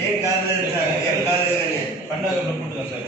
ఏం కాదు సార్ ఏం కాదు పండగ సార్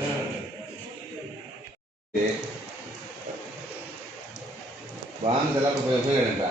బాగా ఎలా ఉపయోగాడంట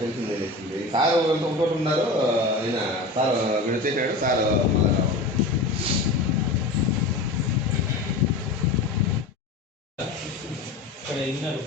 తెలిసింది తెలిసింది సార్ ఇంకోటి ఉన్నారు ఆయన సార్ వీడు సార్ మళ్ళీ రావాలి. ఇక్కడ ఇన్నర్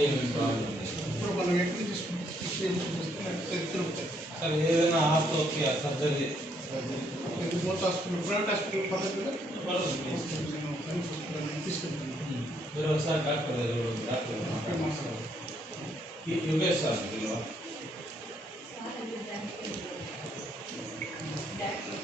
ఏమి ప్రాబ్లం లేదు. సార్ ఏదైనా ఆర్తోకి సర్జరీ మీరు ఒకసారి డాక్టర్ దగ్గర డాక్టర్ యుగేష్ సార్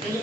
పిలువ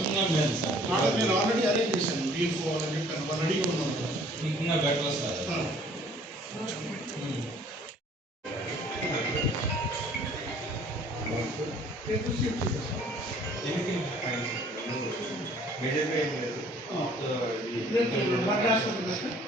ఇంకా మేలు సార్ నేను ఆల్రెడీ అరేంజ్ చేశాను వీల్ పోవాలని చెప్పాను వాళ్ళు రెడీగా ఉన్నాను ఇంకా బెటర్ సార్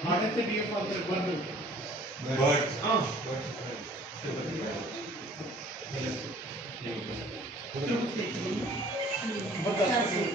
ఆడైతే డిఎఫ్ అందరు బంద్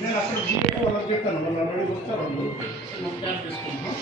నేను అక్కడ డిఎఫ్ వాళ్ళకి చెప్పాను వాళ్ళు ఆల్రెడీ వస్తారు వాళ్ళు మనం క్యాబ్ తీసుకుంటాం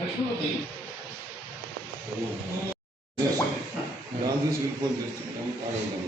లక్ష్మీపతి దాన్ని చూసి ఫోన్ చేస్తున్నాం ఆడవుతాం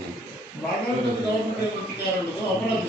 బాగా గవర్నమెంట్ అధికారులు అమరాలు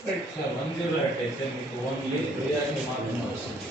తీసుకుంటారు రైట్ నేను మాట్లాడుతున్నాను right sir one zero eight అయితే మీకు ఓన్లీ రియాక్ట్ మాత్రమే వస్తుంది.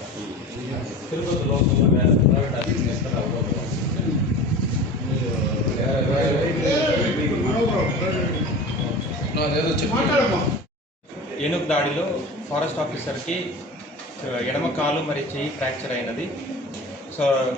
తిరుపతి లోకల్లో వేరే ప్రైవేట్ ఆఫీస్ ఎక్కడ అవ్వదు మీరు వేరే- వేరే- మాట్లాడమ్మా. ఏనుగు దాడిలో ఫారెస్ట్ ఆఫీసర్కి ఎడమ కాలు మరి చెయ్యి ఫ్రాక్చర్ అయినది. So sir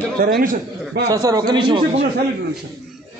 sir sir sir ఒక్క నిమిషం. సార్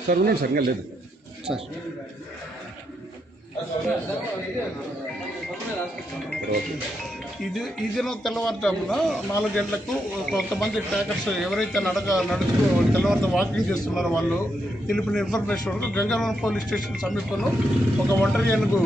సార్ ఉండండి సార్ ఇంకా లేదు. సార్. ఇది ఈ దినం తెల్లవారుజామున నాలుగు గంటలకు కొంతమంది ట్రాకర్స్ ఎవరైతే నడక నడుస్తూ తెల్లవారుతో వాకింగ్ చేస్తున్నారో వాళ్ళు తెలిపిన ఇన్ఫర్మేషన్ వరకు గంగారం పోలీస్ స్టేషన్ సమీపంలో ఒక ఒంటరి ఏనుగు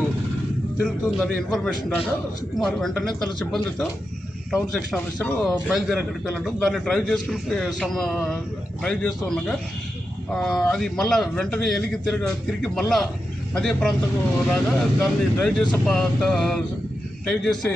తిరుగుతుందని ఇన్ఫర్మేషన్ రాగా సుకుమార్ వెంటనే తన సిబ్బందితో టౌన్ సెక్షన్ ఆఫీసర్ బయలుదేరి అక్కడికి వెళ్ళడం. దాన్ని డ్రైవ్ చేసుకుని సమ డ్రైవ్ చేస్తూ ఉండగా అది మళ్ళా వెంటనే వెనక్కి తిరిగి తిరిగి మళ్ళీ అదే ప్రాంతంకు రాగా దాన్ని డ్రైవ్ చేసే డ్రైవ్ చేసే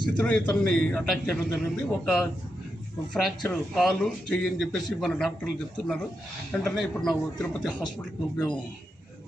స్థితిలో ఇతన్ని అటాక్ చేయడం జరిగింది. ఒక ఫ్రాక్చర్ కాలు చెయ్యి అని చెప్పేసి మన డాక్టర్లు చెప్తున్నారు. వెంటనే ఇప్పుడు నాకు తిరుపతి హాస్పిటల్కి మేము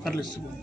తరలిస్తున్నాం.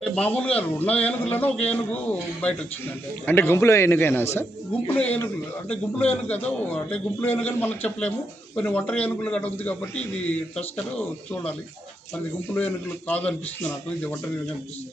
మామూలుగా ఉన్న ఏనుగులను ఒక ఏనుగు బయట వచ్చిందండి అంటే గుంపులో ఎన్నికైనా సార్? గుంపులో ఏనుగులు. అంటే గుంపులో ఏనుగు కదా అంటే గుంపులో ఏనుగు అని మనం చెప్పలేము. కొన్ని ఒంటరి ఏనుగులు కూడా ఉంది కాబట్టి ఇది తస్కరు చూడాలి. అది గుంపులో ఏనుగులు కాదనిపిస్తుంది నాకు ఇది ఒంటరి అనిపిస్తుంది.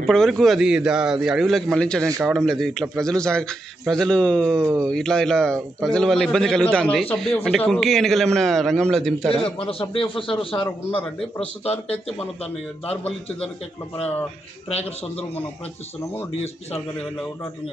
ఇప్పటి వరకు అది అది అడవిలోకి మళ్ళించడానికి కావడం లేదు. ఇట్లా ప్రజలు సహ ప్రజలు ఇట్లా ఇలా ప్రజల వల్ల ఇబ్బంది కలుగుతుంది. అంటే కుంకి ఎన్నికలు ఏమైనా రంగంలో దింపుతారా? మన సబ్ ఆఫీసర్ సార్ ఉన్నారండి. ప్రస్తుతానికైతే మనం దాన్ని దారి మళ్ళించేదానికి ఇక్కడ ట్రాకర్స్ అందరూ మనం ప్రయత్నిస్తున్నాము. డిఎస్పీ సార్ గారు ఉండటం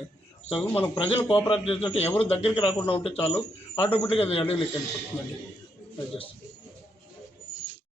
సో మనం ప్రజలు కోఆపరేట్ చేస్తుంటే ఎవరు దగ్గరికి రాకుండా ఉంటే చాలు ఆటోమేటిక్గా అది అడవిలోకి వెళ్ళిపోతుందండి. 那就是。